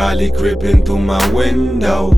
Probably creeping through my window.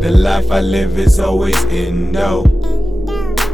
The life I live is always indo.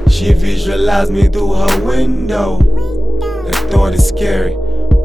She visualized me through her window. The thought is scary,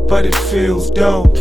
but it feels dope.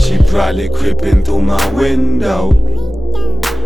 She probably creeping through my window.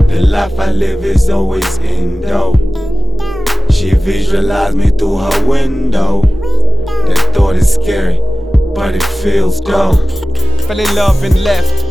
The life I live is always indo. She visualized me through her window. The thought is scary, but it feels dope. Fell in love and left.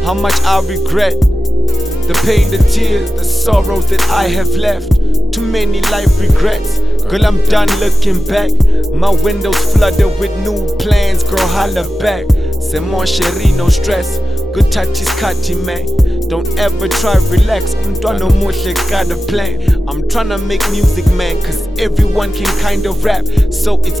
How much I regret. The pain, the tears, the sorrows that I have left. Too many life regrets. Girl, I'm done looking back. My windows flooded with new plans. Girl, holla back. C'est mon chéri, no stress. Good touch is cutty, man. Don't ever try relax. Umntwana muhle got a plan. I'm tryna make music, man, cause everyone can kinda rap. So it's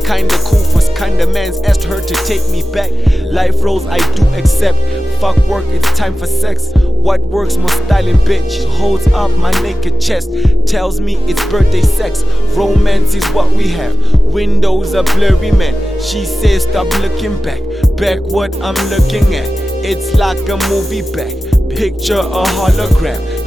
kinda cool for kinda man's asked her to take me back. Life roles I do accept. Fuck work, it's time for sex. What works, most styling bitch. Holds up my naked chest. Tells me it's birthday sex. Romance is what we have. Windows are blurry, man. She says stop looking back. Back what I'm looking at. It's like a movie back. Picture a hologram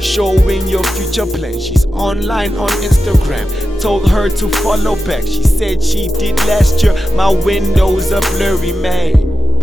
showing your future plans. She's online on Instagram. Told her to follow back. She said she did last year. My windows are blurry, man.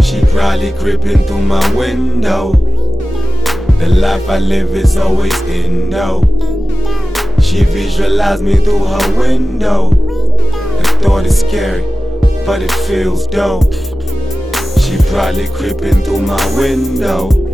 She probably creeping through my window. The life I live is always indo. She visualized me through her window. The thought is scary, but it feels dope. She probably creeping through my window.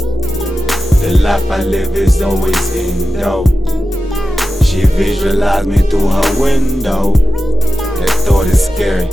The life I live is always indo. She visualized me through her window. That thought is scary,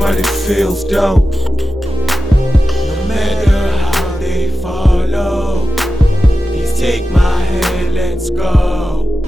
but it feels dope. No matter how they follow, please take my hand, let's go.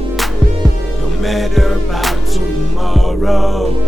No matter about tomorrow,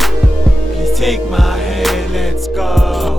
please take my hand, let's go.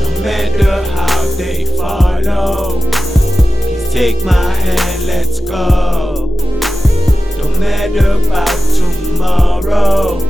No matter how they follow, take my hand, let's go. No matter about tomorrow,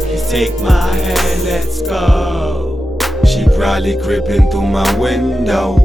please take my hand, let's go. She probably creeping through my window.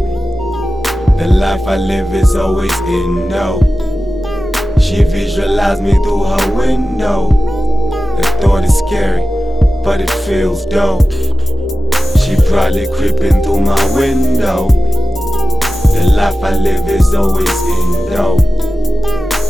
The life I live is always indo. She visualized me through her window. The thought is scary, but it feels dope. She probably creeping through my window. The life I live is always indo.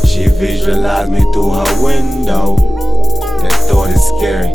She visualized me through her window. That thought is scary,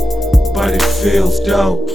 but it feels dope.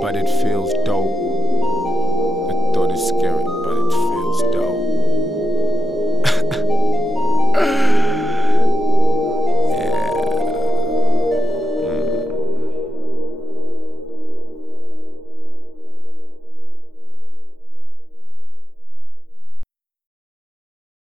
But it feels dope. The thought is scary.